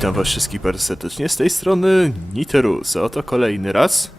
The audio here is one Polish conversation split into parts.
Witam was wszystkich bardzo serdecznie. Z tej strony Niterus. Oto kolejny raz.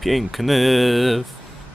Piękny...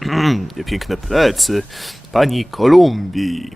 piękne plecy pani Kolumbii.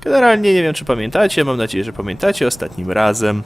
Generalnie nie wiem, czy pamiętacie, mam nadzieję, że pamiętacie. Ostatnim razem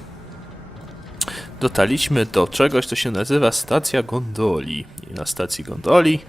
dotarliśmy do czegoś, co się nazywa stacja gondoli. I na stacji gondoli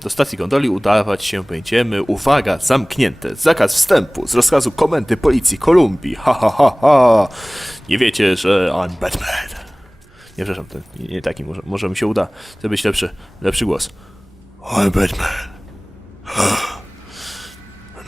do stacji gondoli udawać się będziemy. Uwaga, zamknięte. Zakaz wstępu z rozkazu komendy policji Kolumbii. Ha, ha, ha, ha. Nie wiecie, że I'm Batman. Nie, przepraszam, to nie, nie taki, może, może mi się uda zrobić lepszy, lepszy głos. I'm Batman.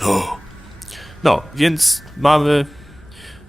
No. No, więc mamy,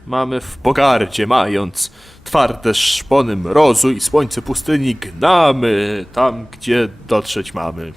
mamy w pogardzie, mając twarde szpony mrozu i słońce pustyni, gnamy tam, gdzie dotrzeć mamy.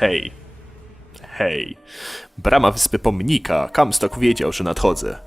Hej. Hej. Brama wyspy pomnika. Kamstok wiedział, że nadchodzę.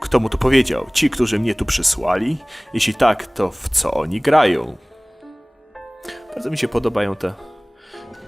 Kto mu to powiedział? Ci, którzy mnie tu przysłali? Jeśli tak, to w co oni grają? Bardzo mi się podobają te,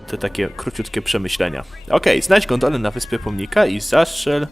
te takie króciutkie przemyślenia. Okej, znajdź gondolę na wyspie pomnika i zastrzel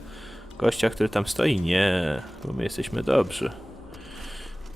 gościa, który tam stoi. Nie, bo my jesteśmy dobrzy.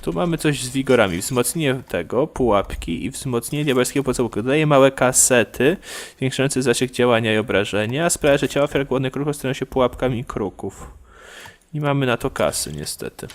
Tu mamy coś z wigorami. Wzmocnienie tego, pułapki i wzmocnienie diabelskiego pocałuku. Dodaje małe kasety, zwiększające zasięg działania i obrażenia. Sprawia, że ciała ofiar głodnych kruków stają się pułapkami kruków. Nie mamy na to kasy, niestety.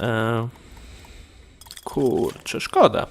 Eee, kurczę, szkoda.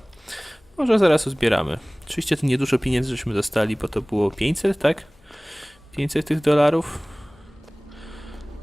Może zaraz uzbieramy. Oczywiście to niedużo pieniędzy żeśmy dostali, bo to było 500, tak? 500 tych dolarów.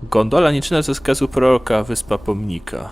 Gondola nie czyna ze skazu proroka Wyspa Pomnika.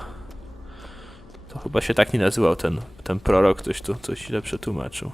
To chyba się tak nie nazywał ten, ten prorok, ktoś tu coś źle przetłumaczył.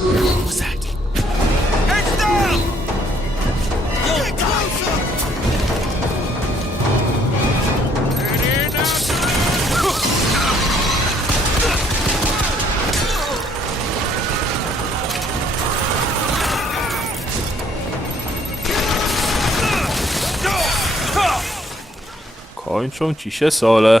Kończą ci się sole.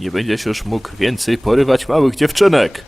Nie będziesz już mógł więcej porywać małych dziewczynek.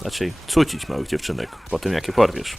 Znaczy, cucić małych dziewczynek po tym, jakie porwiesz.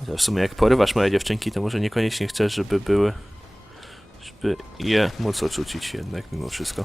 Chociaż w sumie jak porywasz małe dziewczynki, to może niekoniecznie chcesz, żeby były... żeby je móc ocucić jednak mimo wszystko.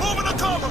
Moving the cover!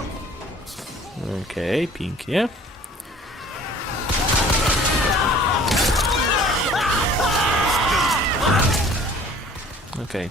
Okej. Okej.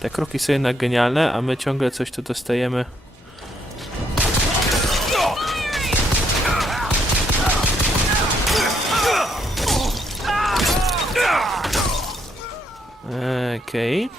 Te kroki są jednak genialne, a my ciągle coś tu dostajemy. Okej.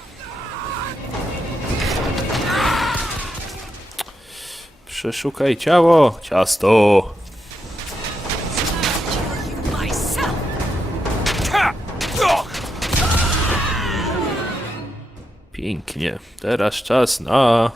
Przeszukaj ciało, ciasto. Pięknie. Teraz czas na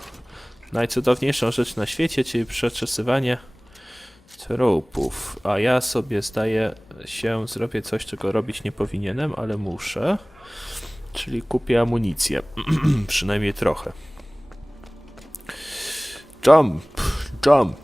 najcudowniejszą rzecz na świecie, czyli przeczesywanie tropów. A ja sobie zdaję się, zrobię coś, czego robić nie powinienem, ale muszę. Czyli kupię amunicję. Przynajmniej trochę. Jump, jump,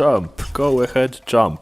jump, go ahead, jump.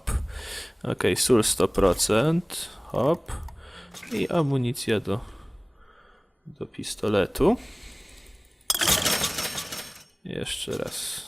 Ok, sól 100%, hop. I amunicja do do pistoletu. Jeszcze raz.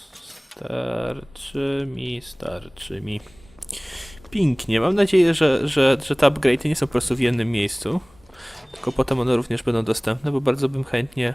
Starczy mi, starczy mi. Pięknie. Mam nadzieję, że, że, że te upgrade'y nie są po prostu w jednym miejscu. Tylko potem one również będą dostępne, bo bardzo bym chętnie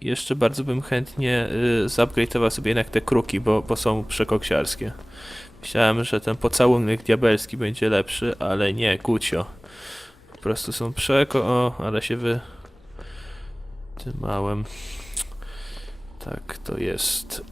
jeszcze bardzo bym chętnie y, zupgrade'ował sobie jednak te kruki, bo, bo są przekoksiarskie. Myślałem, że ten pocałunek diabelski będzie lepszy, ale nie, kucio. Po prostu są przeko... O, ale się wy... Tymałem. Tak, to jest.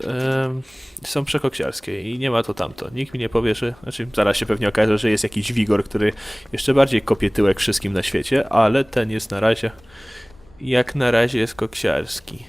Są przekoksiarskie i nie ma to tamto. Nikt mi nie powie, że. Znaczy, zaraz się pewnie okaże, że jest jakiś wigor, który jeszcze bardziej kopie tyłek wszystkim na świecie, ale ten jest na razie. Jak na razie jest koksiarski.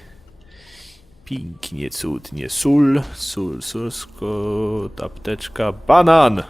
Pięknie, cudnie. Sól, sól, sól, skot, apteczka, banan!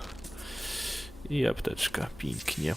I apteczka, pięknie.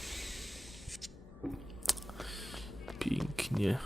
Pięknie.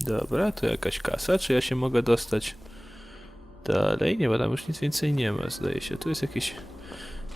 Dobra, to jakaś kasa. Czy ja się mogę dostać dalej. Nie, bo tam już nic więcej nie ma, zdaje się. Tu jest jakiś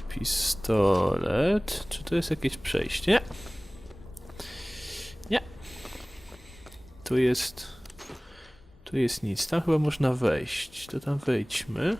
pistolet. Czy tu jest jakieś przejście? Nie. Tu jest... Tu jest nic. Tam chyba można wejść. To tam wejdźmy.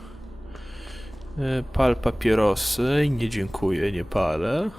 E, Pal papierosy. Nie dziękuję, nie palę.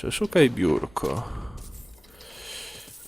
Przeszukaj biurko.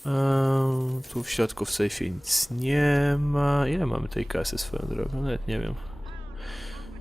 Ehm, tu w środku w sejfie nic nie ma. Ile mamy tej kasy swoją drogą? Nawet nie wiem.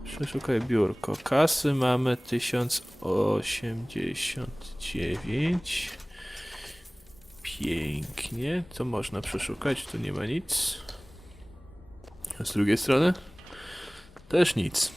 Przeszukaj biurko. Kasy mamy 1089. Pięknie. To można przeszukać. Tu nie ma nic. A z drugiej strony? Też nic.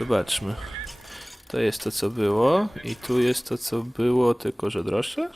Zobaczmy. To jest to, co było. I tu jest to, co było, tylko że droższe?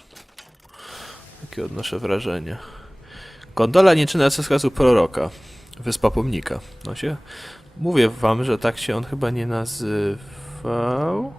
Takie odnoszę wrażenie. Gondola nieczynna ze skazu proroka. Wyspa pomnika. No się... Mówię wam, że tak się on chyba nie nazywał.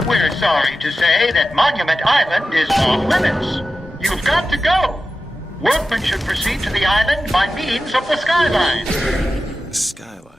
We're sorry to say that Monument Island is off limits. You've got to go. Workmen should proceed to the island by means of the skyline.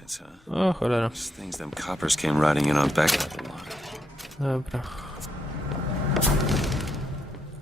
Huh? O, cholera. Those things them coppers came riding in on back the lot. Dobra.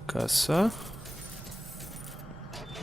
Kasa.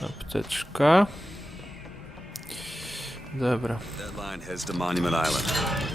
Apteczka. Dobra.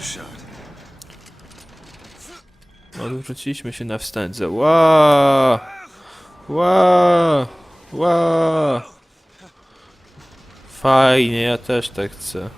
Shot. Odwróciliśmy się na wstędze. Ła! Ła! Ła! Fajnie, ja też tak chcę.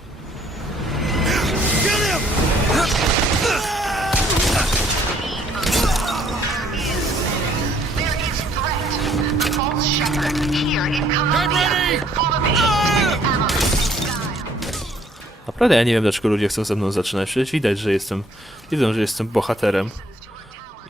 Naprawdę ja nie wiem dlaczego ludzie chcą ze mną zaczynać. Przecież widać, że jestem. Widzą, że jestem bohaterem.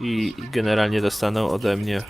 I, i generalnie dostaną ode mnie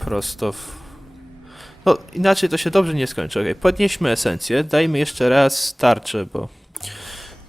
prosto w. No, inaczej to się dobrze nie skończy. Okay, podnieśmy esencję. Dajmy jeszcze raz tarczę, bo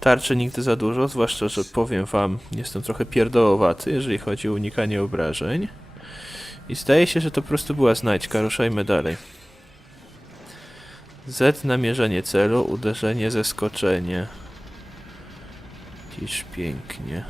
tarczy nigdy za dużo. Zwłaszcza, że powiem wam, jestem trochę pierdołowaty, jeżeli chodzi o unikanie obrażeń. I zdaje się, że to po prostu była znajdźka. Ruszajmy dalej. Z namierzenie celu, uderzenie, zeskoczenie. Dziś pięknie.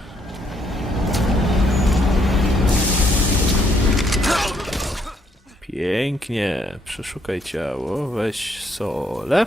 Pięknie. Przeszukaj ciało, weź solę.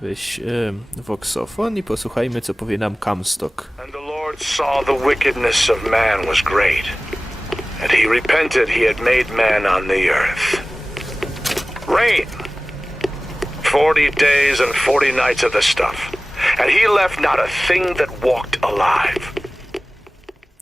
Weź ym, voxofon i posłuchajmy co powie nam Comstock. And the Lord saw the wickedness of man was great, and he repented he had made man on the earth. Rain. Forty days and forty nights of the stuff, and he left not a thing that walked alive.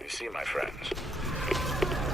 You see, my friends,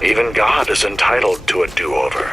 even God is entitled to a do-over.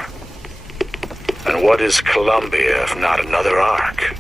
And what is Columbia if not another ark?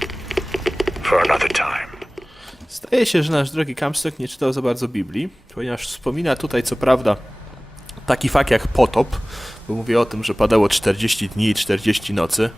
For another time. Zdaje się, że nasz drogi Comstock nie czytał za bardzo Biblii, ponieważ wspomina tutaj co prawda taki fakt jak potop, bo mówi o tym, że padało 40 dni i 40 nocy,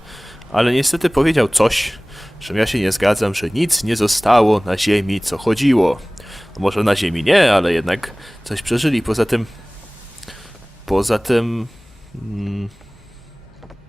ale niestety powiedział coś, czym ja się nie zgadzam, że nic nie zostało na ziemi, co chodziło. Może na ziemi nie, ale jednak coś przeżyli. Poza tym, poza tym, mm,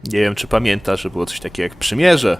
nie wiem czy pamięta, że było coś takiego jak przymierze,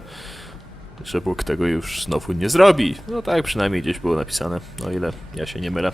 że Bóg tego już znowu nie zrobi. No tak przynajmniej gdzieś było napisane, o ile ja się nie mylę.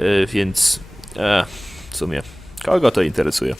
Yy, więc e, w sumie, kogo to interesuje?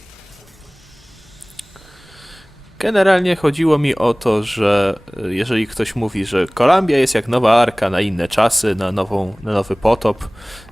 Generalnie chodziło mi o to, że y, jeżeli ktoś mówi, że Kolumbia jest jak nowa arka na inne czasy, na, nową, na nowy potop,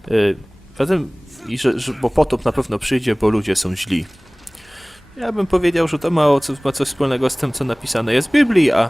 yy, i że, że, bo potop na pewno przyjdzie, bo ludzie są źli. Ja bym powiedział, że to mało co, ma coś wspólnego z tym, co napisane jest w Biblii, a,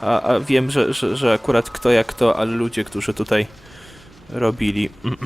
a, a wiem, że, że, że akurat kto jak to, ale ludzie, którzy tutaj robili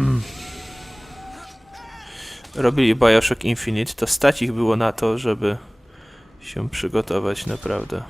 robili Bioshock Infinite, to stać ich było na to, żeby się przygotować naprawdę.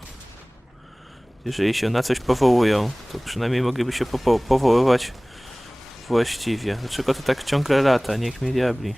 Jeżeli się na coś powołują, to przynajmniej mogliby się popo- powoływać właściwie. Dlaczego to tak ciągle lata? Niech mnie diabli.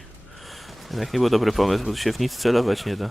Jednak nie był dobry pomysł, bo tu się w nic celować nie da.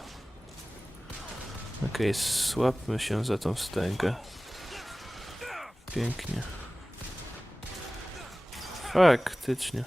Okej, słabmy się za tą wstęgę. Pięknie. Faktycznie.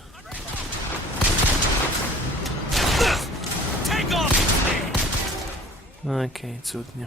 Okej, cudnie.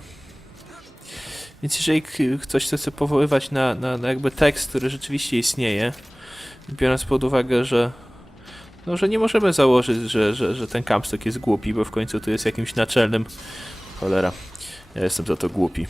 Więc jeżeli ktoś chce sobie powoływać na, na, na jakby tekst, który rzeczywiście istnieje, biorąc pod uwagę, że no, że nie możemy założyć, że, że, że ten Comstock jest głupi, bo w końcu tu jest jakimś naczelnym cholera, ja jestem za to głupi.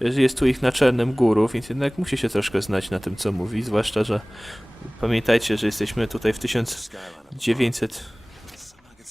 Jest tu ich naczelnym guru, więc jednak musi się troszkę znać na tym, co mówi, zwłaszcza, że pamiętajcie, że jesteśmy tutaj w 1900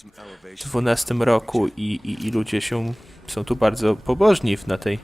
Get some elevation. 2012 roku i, i, i ludzie się są tu bardzo pobożni na tej,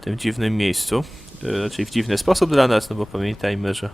tym dziwnym miejscu. E, Znaczy w dziwny sposób dla nas, no bo pamiętajmy, że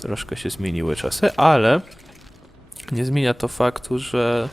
troszkę się zmieniły czasy, ale nie zmienia to faktu, że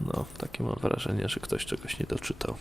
no, takie mam wrażenie, że ktoś czegoś nie doczytał.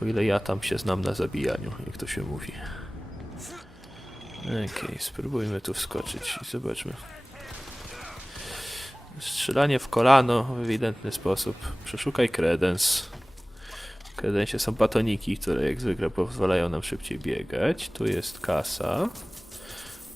O ile ja tam się znam na zabijaniu, jak to się mówi. Okej, spróbujmy tu wskoczyć i zobaczmy. Strzelanie w kolano w ewidentny sposób. Przeszukaj kredens. W kredensie są batoniki, które jak zwykle pozwalają nam szybciej biegać. Tu jest kasa.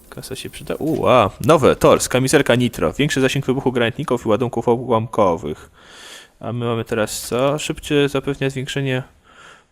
Kasa się przyda. Uła, nowe, tors, kamizelka nitro. Większy zasięg wybuchu granatników i ładunków odłamkowych. A my mamy teraz co? Szybciej zapewnia zwiększenie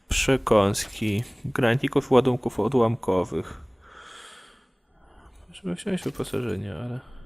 przekąski granatników i ładunków odłamkowych. Żeby wziąć wyposażenie, ale...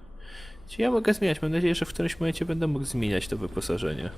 Czy ja mogę zmieniać? Mam nadzieję, że w którymś momencie będę mógł zmieniać to wyposażenie.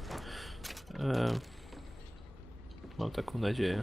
E, mam taką nadzieję.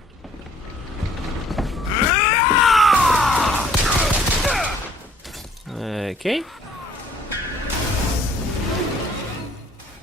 Okej.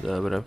Dobra.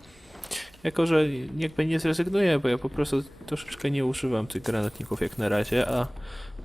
Jako, że jakby nie zrezygnuję, bo ja po prostu troszeczkę nie używam tych granatników jak na razie, a,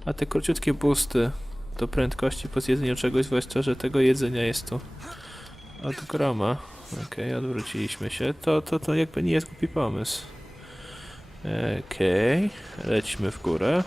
a te króciutkie boosty do prędkości po zjedzeniu czegoś, zwłaszcza, że tego jedzenia jest tu od groma. Okej, odwróciliśmy się. To, to, to jakby nie jest głupi pomysł. Okej, lećmy w górę.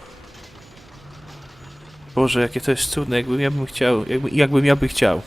Boże, jakie to jest cudne, jakbym ja bym chciał, jakby, jakbym ja by chciał.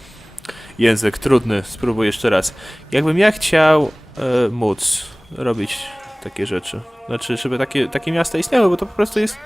Język trudny, spróbuję jeszcze raz. Jakbym ja chciał e, móc robić takie rzeczy. Znaczy, żeby takie, takie miasta istniały, bo to po prostu jest,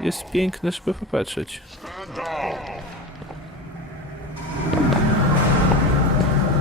jest piękne, żeby popatrzeć.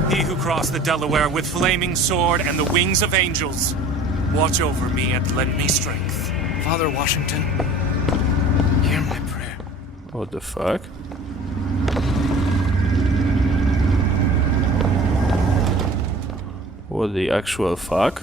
He who crossed the Delaware with flaming sword and the wings of angels. Watch over me and lend me strength. Father Washington, hear my prayer. What the fuck? What the actual fuck?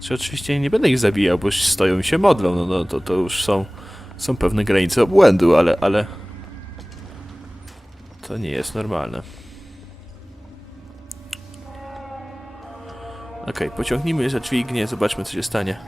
Czy oczywiście nie będę ich zabijał, bo stoją i się modlą, no, no to, to już są, są pewne granice obłędu, ale, ale... To nie jest normalne. Okej, pociągnijmy za dźwignię, zobaczmy co się stanie.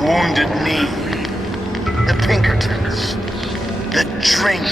Wounded knee, the Pinkertons, the drink,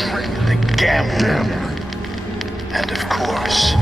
the gambling, and of course,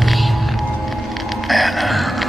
Anna.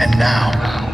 And now,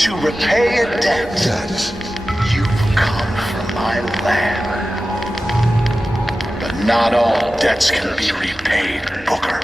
to repay a debt, you've come from my land. But not all debts can be repaid, Booker.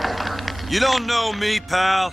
You don't know me, pal.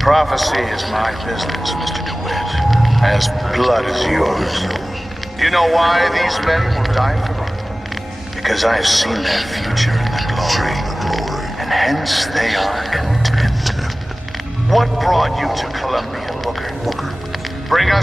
Prophecy is my business, Mr. DeWitt. As blood is yours. Do you know why these men will die for me? Because I have seen their future in the glory, and hence they are content. What brought you to Columbia,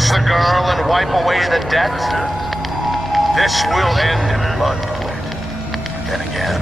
Booker? The girl and wipe away the debt? This will end in blood, DeWitt. Then again,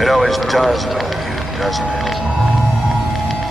it always does with you, doesn't it?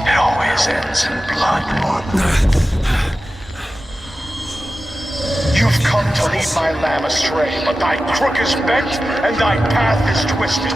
It always ends in blood. You've come to lead my lamb astray, but thy crook is bent and thy path is twisted.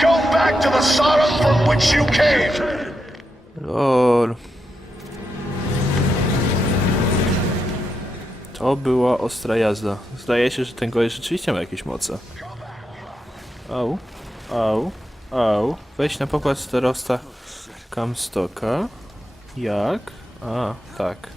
Go back to the Sodom from which you came. Lol. To była ostra jazda. Zdaje się, że ten gość rzeczywiście ma jakieś moce. Au, au, au. Wejdź na pokład starosta Kamstoka. Jak? A, tak.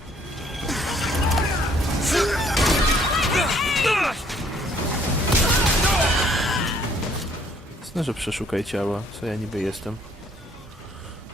Jasne, przeszukaj ciała. Co ja niby jestem?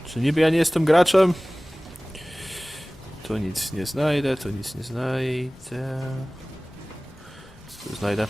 Czy niby ja nie jestem graczem? Tu nic nie znajdę, tu nic nie znajdę. Tu znajdę.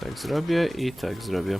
Tak zrobię i tak zrobię.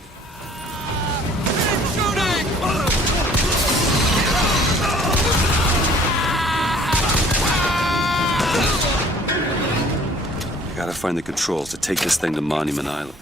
Gotta find the controls to take this thing to Monument Island.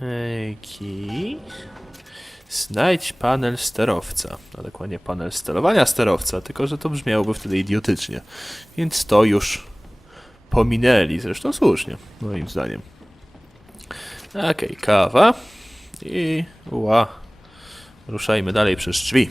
Eki. Znajdź panel sterowca. A dokładnie panel sterowania sterowca, tylko że to brzmiałoby wtedy idiotycznie. Więc to już pominęli, zresztą słusznie, moim zdaniem. Okej, kawa. I ła. Ruszajmy dalej przez drzwi.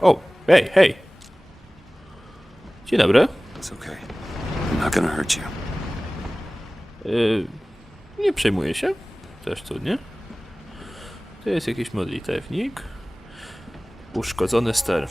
O, hej, hej. Dzień dobry. It's okay. I'm not gonna hurt you. Y, nie przejmuję się. Też cudnie. To jest jakiś modlitewnik. Uszkodzony ster.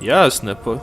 Jasne, po...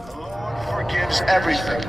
forgives everything.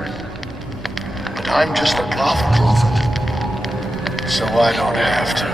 And I'm just a prophet. So I don't have to.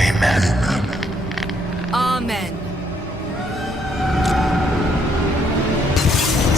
Amen. Amen.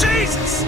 Jesus!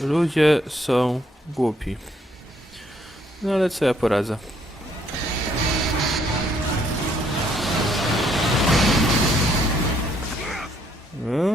Ludzie są głupi. No ale co ja poradzę?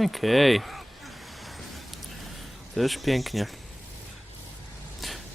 Okej. Też pięknie.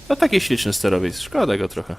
No taki śliczny sterowiec, szkoda go trochę.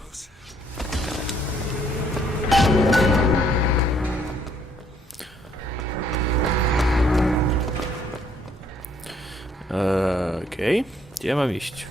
Okej, gdzie ja mam iść?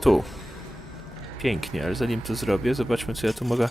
Tu. Pięknie, ale zanim to zrobię, zobaczmy co ja tu mogę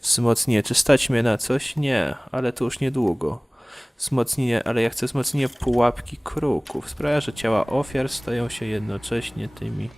wzmocnić. Czy stać mnie na coś? Nie, ale to już niedługo. Wzmocnienie, ale ja chcę wzmocnienie pułapki kruków. Sprawia, że ciała ofiar stają się jednocześnie tymi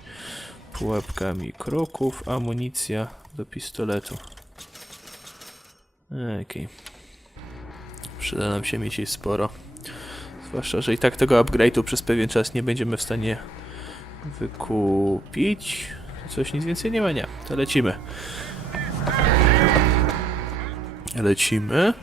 pułapkami kruków. Amunicja do pistoletu. Okej. Przyda nam się mieć jej sporo. Zwłaszcza, że i tak tego upgrade'u przez pewien czas nie będziemy w stanie wykupić. Coś nic więcej nie ma? Nie. To lecimy. Lecimy.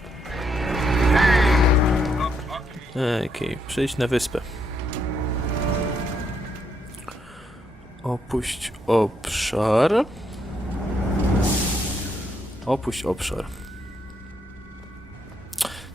Okej, przejdź na wyspę. Opuść obszar. Opuść obszar.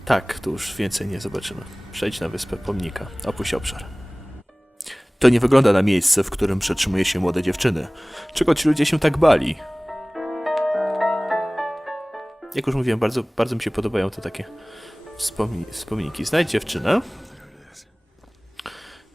Tak, tu już więcej nie zobaczymy. Przejdź na wyspę pomnika. Opuść obszar. To nie wygląda na miejsce, w którym przetrzymuje się młode dziewczyny. Czego ci ludzie się tak bali? Jak już mówiłem, bardzo, bardzo mi się podobają te takie wspomni wspomniki. Znajdź dziewczynę.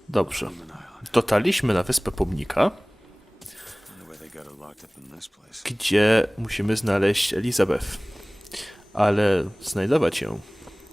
Dobrze. Dotarliśmy na wyspę pomnika, gdzie musimy znaleźć Elizabeth. Ale znajdować ją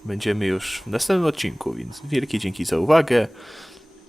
będziemy już w następnym odcinku, więc wielkie dzięki za uwagę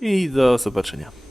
i do zobaczenia.